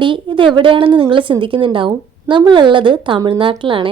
കൂടി ഇത് എവിടെയാണെന്ന് നിങ്ങൾ ചിന്തിക്കുന്നുണ്ടാവും. നമ്മളുള്ളത് തമിഴ്നാട്ടിലാണ്.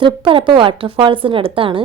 തൃപ്പരപ്പ് വാട്ടർഫാൾസിന്റെ അടുത്താണ്.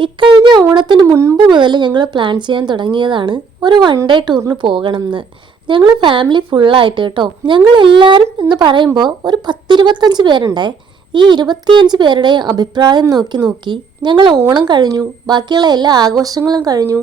ഇക്കഴിഞ്ഞ ഓണത്തിന് മുൻപ് മുതൽ ഞങ്ങൾ പ്ലാൻ ചെയ്യാൻ തുടങ്ങിയതാണ്. ഒരു വൺ ഡേ ടൂറിന് പോകണം എന്ന് ഞങ്ങൾ ഫാമിലി ഫുള്ളായിട്ട് കേട്ടോ. ഞങ്ങൾ എല്ലാവരും എന്ന് പറയുമ്പോൾ ഒരു പത്തിരുപത്തഞ്ച് പേരുണ്ടേ. ഈ ഇരുപത്തിയഞ്ച് പേരുടെയും അഭിപ്രായം നോക്കി നോക്കി ഞങ്ങൾ ഓണം കഴിഞ്ഞു. ബാക്കിയുള്ള എല്ലാ ആഘോഷങ്ങളും കഴിഞ്ഞു.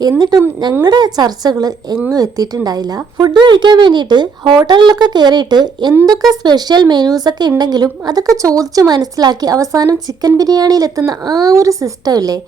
എന്നിട്ടും ഞങ്ങളുടെ ചർച്ചകൾ എങ്ങും എത്തിയിട്ടുണ്ടായില്ല. ഫുഡ് കഴിക്കാൻ വേണ്ടിയിട്ട് ഹോട്ടലിലൊക്കെ കയറിയിട്ട് എന്തൊക്കെ സ്പെഷ്യൽ മെനൂസ് ഒക്കെ ഉണ്ടെങ്കിലും അതൊക്കെ ചോദിച്ച് മനസ്സിലാക്കി അവസാനം ചിക്കൻ ബിരിയാണിയിൽ എത്തുന്ന ആ ഒരു സിസ്റ്റം ഇല്ലേ?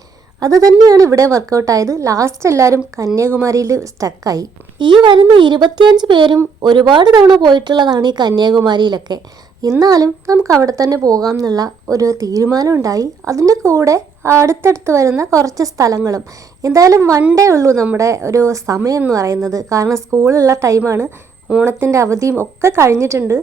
അത് തന്നെയാണ് ഇവിടെ വർക്കൗട്ട് ആയത്. ലാസ്റ്റ് എല്ലാവരും കന്യാകുമാരിയിൽ സ്റ്റക്കായി ഈ വരുന്ന ഇരുപത്തിയഞ്ച് പേരും ഒരുപാട് തവണ പോയിട്ടുള്ളതാണ് ഈ കന്യാകുമാരിയിലൊക്കെ. എന്നാലും നമുക്ക് അവിടെ തന്നെ പോകാം എന്നുള്ള ഒരു തീരുമാനമുണ്ടായി അതിന്റെ കൂടെ അടുത്തടുത്ത് വരുന്ന കുറച്ച് സ്ഥലങ്ങളും. എന്തായാലും വൺ ഡേ ഉള്ളൂ നമ്മുടെ ഒരു സമയം എന്ന് പറയുന്നത്. കാരണം സ്കൂളുള്ള ടൈമാണ് ഓണത്തിന്റെ അവധിയും ഒക്കെ കഴിഞ്ഞിട്ടുണ്ട്.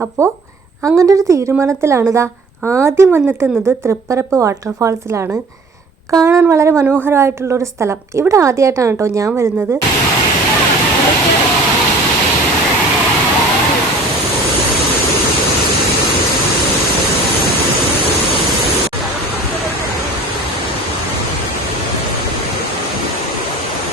അപ്പോൾ അങ്ങനെ ഒരു തീരുമാനത്തിലാണ് ഇതാ ആദ്യം വന്നെത്തുന്നത് തൃപ്പരപ്പ് വാട്ടർഫാൾസിലാണ് കാണാൻ വളരെ മനോഹരമായിട്ടുള്ളൊരു സ്ഥലം. ഇവിടെ ആദ്യമായിട്ടാണ് കേട്ടോ ഞാൻ വരുന്നത്.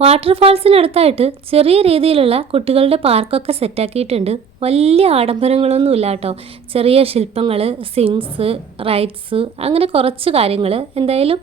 വാട്ടർഫാൾസിനടുത്തായിട്ട് ചെറിയ രീതിയിലുള്ള കുട്ടികളുടെ പാർക്കൊക്കെ സെറ്റാക്കിയിട്ടുണ്ട്. വലിയ ആഡംബരങ്ങളൊന്നുമില്ല കേട്ടോ ചെറിയ ശില്പങ്ങൾ സിങ്സ് റൈറ്റ്സ് അങ്ങനെ കുറച്ച് കാര്യങ്ങൾ എന്തായാലും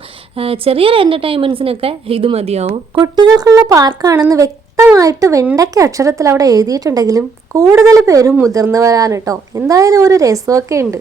ചെറിയൊരു എന്റർടൈൻമെന്റ്സിനൊക്കെ ഇത് മതിയാവും. കുട്ടികൾക്കുള്ള പാർക്കാണെന്ന് വ്യക്തമായിട്ട് വെണ്ടയ്ക്ക അക്ഷരത്തിൽ അവിടെ എഴുതിയിട്ടുണ്ടെങ്കിലും കൂടുതൽ പേരും മുതിർന്നവരാണ് കേട്ടോ എന്തായാലും ഒരു രസമൊക്കെ ഉണ്ട്.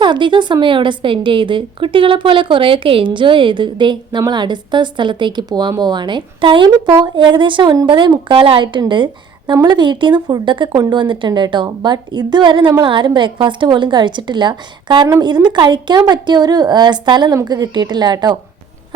കുറച്ചധികം സമയം അവിടെ സ്പെൻഡ് ചെയ്ത് കുട്ടികളെ പോലെ കുറേയൊക്കെ എൻജോയ് ചെയ്ത് ദേ നമ്മൾ അടുത്ത സ്ഥലത്തേക്ക് പോകാൻ പോവാണേ. ടൈം ഇപ്പോൾ ഏകദേശം ഒൻപതേ മുക്കാലായിട്ടുണ്ട് നമ്മൾ വീട്ടിൽ നിന്ന് ഫുഡൊക്കെ കൊണ്ടുവന്നിട്ടുണ്ട് കേട്ടോ. ബട്ട് ഇതുവരെ നമ്മൾ ആരും ബ്രേക്ക്ഫാസ്റ്റ് പോലും കഴിച്ചിട്ടില്ല. കാരണം ഇരുന്ന് കഴിക്കാൻ പറ്റിയ ഒരു സ്ഥലം നമുക്ക് കിട്ടിയിട്ടില്ല കേട്ടോ.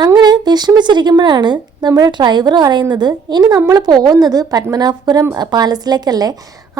അങ്ങനെ വിഷമിച്ചിരിക്കുമ്പോഴാണ് നമ്മുടെ ഡ്രൈവർ പറയുന്നത് ഇനി നമ്മൾ പോകുന്നത് പത്മനാഭപുരം പാലസിലേക്കല്ലേ?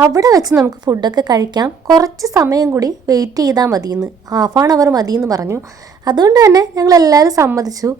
അവിടെ വെച്ച് നമുക്ക് ഫുഡൊക്കെ കഴിക്കാം. കുറച്ച് സമയം കൂടി വെയിറ്റ് ചെയ്താൽ മതിയെന്ന്. ഹാഫ് ആൻ അവർ മതിയെന്ന് പറഞ്ഞു. അതുകൊണ്ട് തന്നെ ഞങ്ങൾ എല്ലാവരും സമ്മതിച്ചു.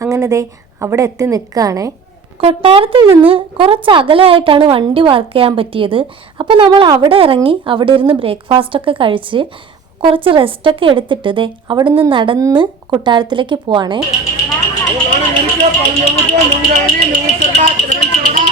അങ്ങനെ ദേ അവിടെ എത്തി നിൽക്കുകയാണേ. കൊട്ടാരത്തിൽ നിന്ന് കുറച്ച് അകലെയായിട്ടാണ് വണ്ടി വർക്ക് ചെയ്യാൻ പറ്റിയത്. അപ്പോൾ നമ്മൾ അവിടെ ഇറങ്ങി അവിടെ ഇരുന്ന് ബ്രേക്ക്ഫാസ്റ്റൊക്കെ കഴിച്ച് കുറച്ച് റെസ്റ്റൊക്കെ എടുത്തിട്ട് ദേ അവിടെ നിന്ന് നടന്ന് കൊട്ടാരത്തിലേക്ക് പോവാണേ. பொழுது நுங்கழி நுங்குசுடா திருவன்சுடா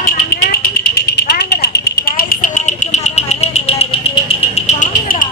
வாங்கடா. காய்ஸ் எல்லாம் இருக்கு மரம் மழை நல்லா இருக்கு வாங்கடா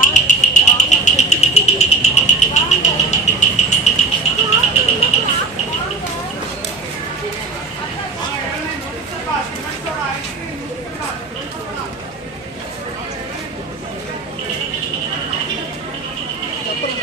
அப்புறம்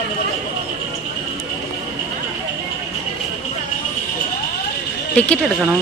ടിക്കറ്റ് എടുക്കണോ?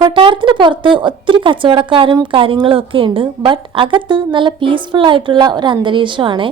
കൊട്ടാരത്തിന് പുറത്ത് ഒത്തിരി കച്ചവടക്കാരും കാര്യങ്ങളും ഒക്കെ ഉണ്ട്. ബട്ട് അകത്ത് നല്ല പീസ്ഫുൾ ആയിട്ടുള്ള ഒരു അന്തരീക്ഷമാണ്.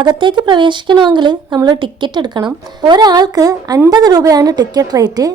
അകത്തേക്ക് പ്രവേശിക്കണമെങ്കിൽ നമ്മൾ ടിക്കറ്റ് എടുക്കണം. ഒരാൾക്ക് അൻപത് രൂപയാണ് ടിക്കറ്റ് റേറ്റ്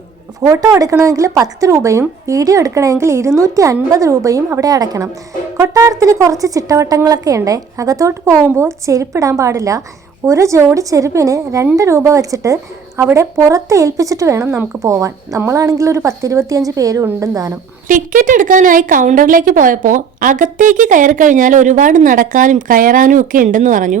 ഫോട്ടോ എടുക്കണമെങ്കിൽ പത്ത് രൂപയും വീഡിയോ എടുക്കണമെങ്കിൽ ഇരുന്നൂറ്റി അൻപത് രൂപയും അവിടെ അടയ്ക്കണം. കൊട്ടാരത്തിൽ കുറച്ച് ചിട്ടവട്ടങ്ങളൊക്കെ ഉണ്ട്. അകത്തോട്ട് പോകുമ്പോൾ ചെരുപ്പിടാൻ പാടില്ല. ഒരു ജോഡി ചെരുപ്പിന് രണ്ട് രൂപ വെച്ചിട്ട് അവിടെ പുറത്ത് ഏൽപ്പിച്ചിട്ട് വേണം നമുക്ക് പോവാൻ. നമ്മളാണെങ്കിൽ ഒരു പത്തിരുപത്തിയഞ്ച് പേരും ഉണ്ടും താനും. ടിക്കറ്റ് എടുക്കാനായി കൗണ്ടറിലേക്ക് പോയപ്പോൾ അകത്തേക്ക് കയറി കഴിഞ്ഞാൽ ഒരുപാട് നടക്കാനും കയറാനും ഒക്കെ ഉണ്ടെന്ന് പറഞ്ഞു.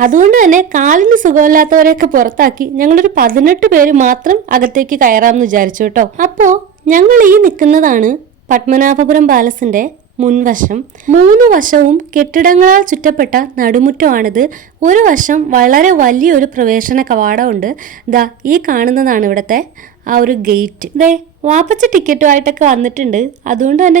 അതുകൊണ്ട് തന്നെ കാലിന് സുഖമില്ലാത്തവരെയൊക്കെ പുറത്താക്കി ഞങ്ങളൊരു പതിനെട്ട് പേര് മാത്രം അകത്തേക്ക് കയറാമെന്ന് വിചാരിച്ചു കേട്ടോ. അപ്പോൾ ഞങ്ങൾ ഈ നിൽക്കുന്നതാണ് പത്മനാഭപുരം പാലസിന്റെ മുൻവശം. മൂന്ന് വശവും കെട്ടിടങ്ങളാൽ ചുറ്റപ്പെട്ട നടുമുറ്റമാണിത്. ഒരു വശം വളരെ വലിയൊരു പ്രവേശന കവാടമുണ്ട്. ദാ ഈ കാണുന്നതാണ് ഇവിടുത്തെ ആ ഒരു ഗേറ്റ്. ദേ വാപ്പച്ച ടിക്കറ്റുമായിട്ടൊക്കെ വന്നിട്ടുണ്ട്. അതുകൊണ്ട് തന്നെ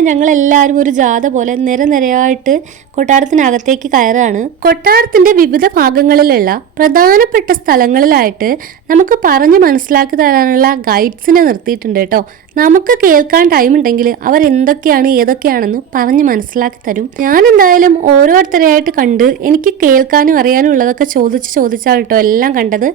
ഞങ്ങൾ എല്ലാവരും ഒരു ജാഥ പോലെ നിരനിരയായിട്ട് കൊട്ടാരത്തിനകത്തേക്ക് കയറുകയാണ് കൊട്ടാരത്തിന്റെ വിവിധ ഭാഗങ്ങളിലുള്ള പ്രധാനപ്പെട്ട സ്ഥലങ്ങളിലായിട്ട് നമുക്ക് പറഞ്ഞ് മനസ്സിലാക്കി തരാനുള്ള ഗൈഡ്സിനെ നിർത്തിയിട്ടുണ്ട് കേട്ടോ. നമുക്ക് കേൾക്കാൻ ടൈം ഉണ്ടെങ്കിൽ അവർ എന്തൊക്കെയാണ് ഏതൊക്കെയാണെന്ന് പറഞ്ഞ് മനസ്സിലാക്കി തരും. ഞാൻ എന്തായാലും ഓരോരുത്തരെയായിട്ട് കണ്ട് എനിക്ക് കേൾക്കാനും അറിയാനും ഉള്ളതൊക്കെ ചോദിച്ച് ചോദിച്ചാണ് കേട്ടോ എല്ലാം കണ്ടത്.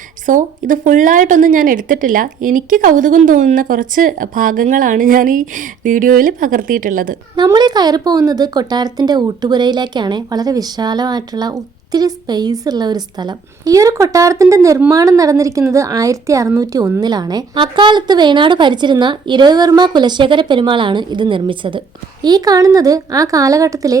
സോ ഇത് ഫുള്ളായിട്ടൊന്നും ഞാൻ എടുത്തിട്ടില്ല. എനിക്ക് കൗതുകം തോന്നുന്ന കുറച്ച് ഭാഗങ്ങളാണ് ഞാൻ ഈ വീഡിയോയിൽ പകർത്തിയിട്ടുള്ളത്. നമ്മൾ കയറി പോകുന്നത് കൊട്ടാരത്തിന്റെ ഊട്ടുപുരയിലേക്കാണ്. വളരെ വിശാലമായിട്ടുള്ള ഒത്തിരി സ്പേസ് ഉള്ള ഒരു സ്ഥലം. ഈ ഒരു കൊട്ടാരത്തിന്റെ നിർമ്മാണം നടന്നിരിക്കുന്നത് ആയിരത്തി അറുന്നൂറ്റി ഒന്നിലാണ് അക്കാലത്ത് വേണാട് ഭരിച്ചിരുന്ന ഇരവിവർമ്മ കുലശേഖര പെരുമാളാണ് ഇത് നിർമ്മിച്ചത്. ഈ കാണുന്നത് ആ കാലഘട്ടത്തിലെ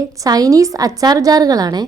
ചൈനീസ് അച്ചാർ ജാറുകളാണ്.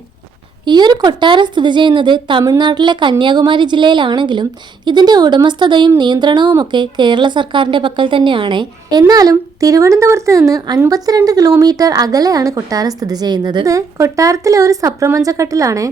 ഈ ഒരു കൊട്ടാരം സ്ഥിതി ചെയ്യുന്നത് തമിഴ്നാട്ടിലെ കന്യാകുമാരി ജില്ലയിലാണെങ്കിലും ഇതിന്റെ ഉടമസ്ഥതയും നിയന്ത്രണവും ഒക്കെ കേരള സർക്കാരിന്റെ പക്കൽ തന്നെയാണ്. എന്നാലും തിരുവനന്തപുരത്ത് നിന്ന് അൻപത്തിരണ്ട് കിലോമീറ്റർ അകലെയാണ് കൊട്ടാരം സ്ഥിതി ചെയ്യുന്നത്. ഇത് കൊട്ടാരത്തിലെ ഒരു സപ്രമഞ്ചക്കട്ടിലാണ്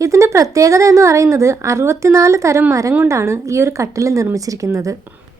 ഇതിന്റെ പ്രത്യേകത എന്ന് പറയുന്നത് അറുപത്തിനാല് തരം മരം കൊണ്ടാണ് ഈ ഒരു കട്ടിൽ നിർമ്മിച്ചിരിക്കുന്നത്.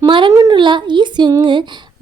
മരം കൊണ്ടുള്ള ഈ സ്വിങ്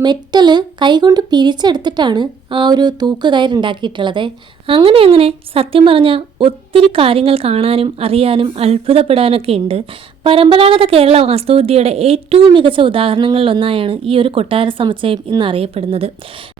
മെറ്റൽ കൈകൊണ്ട് പിരിച്ചെടുത്തിട്ടാണ് ആ ഒരു തൂക്കുകയറുണ്ടാക്കിയിട്ടുള്ളത് അങ്ങനെ അങ്ങനെ സത്യം പറഞ്ഞാൽ ഒത്തിരി കാര്യങ്ങൾ കാണാനും അറിയാനും അത്ഭുതപ്പെടാനൊക്കെ ഉണ്ട്. പരമ്പരാഗത കേരള വാസ്തുവിദ്യയുടെ ഏറ്റവും മികച്ച ഉദാഹരണങ്ങളിലൊന്നായാണ് ഈ ഒരു കൊട്ടാര സമുച്ചയം എന്നറിയപ്പെടുന്നത്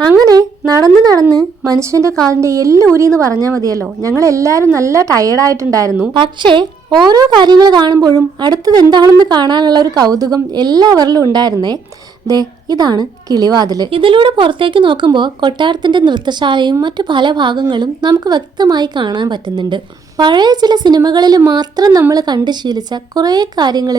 അങ്ങനെ നടന്ന് നടന്ന് മനുഷ്യന്റെ കാലിന്റെ എല്ലൂരി എന്ന് പറഞ്ഞാൽ മതിയല്ലോ. ഞങ്ങൾ എല്ലാവരും നല്ല ടയേർഡായിട്ടുണ്ടായിരുന്നു പക്ഷേ ഓരോ കാര്യങ്ങൾ കാണുമ്പോഴും അടുത്തത് എന്താണെന്ന് കാണാനുള്ള ഒരു കൗതുകം എല്ലാവരിലും ഉണ്ടായിരുന്നേ. ദേ ഇതാണ് കിളിവാതിൽ ഇതിലൂടെ പുറത്തേക്ക് നോക്കുമ്പോൾ കൊട്ടാരത്തിന്റെ നൃത്തശാലയും മറ്റു പല ഭാഗങ്ങളും നമുക്ക് വ്യക്തമായി കാണാൻ പറ്റുന്നുണ്ട്. പഴയ ചില സിനിമകളിൽ മാത്രം നമ്മൾ കണ്ടു ശീലിച്ച കുറേ കാര്യങ്ങൾ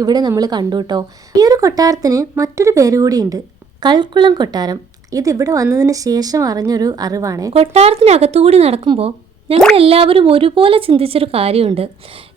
ഇവിടെ നമ്മൾ കണ്ടു കേട്ടോ ഈ ഒരു കൊട്ടാരത്തിന് മറ്റൊരു പേര് കൂടിയുണ്ട്. കൽക്കുളം കൊട്ടാരം. ഇത് ഇവിടെ വന്നതിന് ശേഷം അറിഞ്ഞൊരു അറിവാണ്. കൊട്ടാരത്തിനകത്തുകൂടി നടക്കുമ്പോൾ ഞങ്ങൾ എല്ലാവരും ഒരുപോലെ ചിന്തിച്ചൊരു കാര്യമുണ്ട്.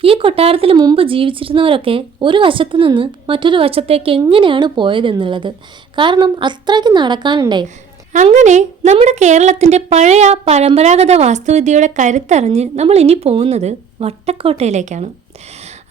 ഈ കൊട്ടാരത്തിൽ മുമ്പ് ജീവിച്ചിരുന്നവരൊക്കെ ഒരു വശത്തു നിന്ന് മറ്റൊരു വശത്തേക്ക് എങ്ങനെയാണ് പോയതെന്നുള്ളത്. കാരണം അത്രയ്ക്ക് നടക്കാനുണ്ടായി. അങ്ങനെ നമ്മുടെ കേരളത്തിന്റെ പഴയ പരമ്പരാഗത വാസ്തുവിദ്യയുടെ കരുത്തറിഞ്ഞ് നമ്മൾ ഇനി പോകുന്നത് വട്ടക്കോട്ടയിലേക്കാണ്.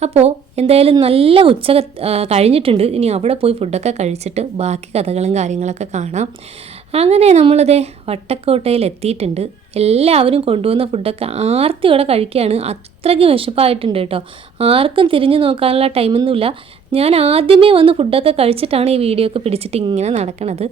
അപ്പോൾ എന്തായാലും നല്ല ഉച്ച കഴിഞ്ഞിട്ടുണ്ട്. ഇനി അവിടെ പോയി ഫുഡൊക്കെ കഴിച്ചിട്ട് ബാക്കി കഥകളും കാര്യങ്ങളൊക്കെ കാണാം. അങ്ങനെ നമ്മളത് വട്ടക്കോട്ടയിൽ എത്തിയിട്ടുണ്ട് എല്ലാവരും കൊണ്ടുവന്ന ഫുഡൊക്കെ ആർത്തിയോടെ കഴിക്കുകയാണ്. അത്രയ്ക്ക് വിശപ്പായിട്ടുണ്ട് കേട്ടോ. ആർക്കും തിരിഞ്ഞു നോക്കാനുള്ള ടൈമൊന്നുമില്ല ഞാൻ ആദ്യമേ വന്ന് ഫുഡൊക്കെ കഴിച്ചിട്ടാണ് ഈ വീഡിയോ ഒക്കെ പിടിച്ചിട്ട് ഇങ്ങനെ നടക്കണത്.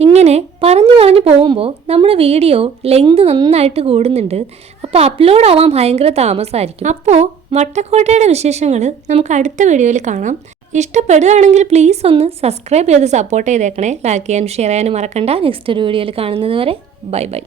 ഇങ്ങനെ പറഞ്ഞു പറഞ്ഞു പോകുമ്പോൾ നമ്മുടെ വീഡിയോ ലെങ്ത് നന്നായിട്ട് കൂടുന്നുണ്ട്. അപ്പോൾ അപ്ലോഡ് ആവാൻ ഭയങ്കര താമസമായിരിക്കും അപ്പോൾ വട്ടക്കോട്ടയുടെ വിശേഷങ്ങൾ നമുക്ക് അടുത്ത വീഡിയോയിൽ കാണാം. ഇഷ്ടപ്പെടുകയാണെങ്കിൽ പ്ലീസ് ഒന്ന് സബ്സ്ക്രൈബ് ചെയ്ത് സപ്പോർട്ട് ചെയ്തേക്കണേ. ലൈക്ക് ചെയ്യാനും ഷെയർ ചെയ്യാനും മറക്കണ്ട. നെക്സ്റ്റ് ഒരു വീഡിയോയിൽ കാണുന്നത് വരെ ബൈ ബൈ